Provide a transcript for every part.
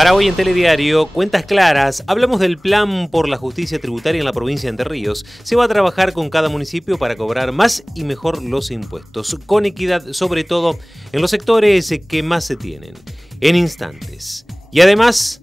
Para hoy en Telediario, cuentas claras, hablamos del plan por la justicia tributaria en la provincia de Entre Ríos. Se va a trabajar con cada municipio para cobrar más y mejor los impuestos, con equidad sobre todo en los sectores que más se tienen, en instantes. Y además,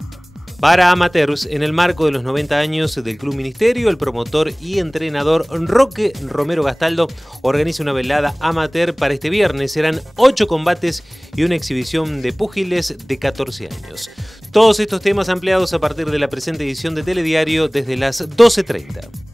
para amateurs, en el marco de los 90 años del Club Ministerio, el promotor y entrenador Roque Romero Gastaldo organiza una velada amateur para este viernes. Serán 8 combates y una exhibición de púgiles de 14 años. Todos estos temas ampliados a partir de la presente edición de Telediario desde las 12.30.